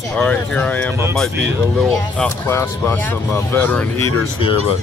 That's it. All right, here I am. I might be a little Yes. outclassed by yep. some uh, veteran eaters here, but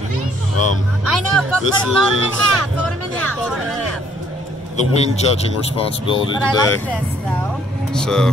um, I know. Go This put them, fold them in half. Fold them in half. Fold them in half. the wing judging responsibility But I today. like this though. So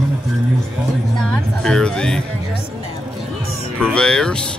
Nuts. Here are the- purveyors,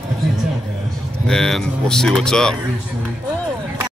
and we'll see what's up.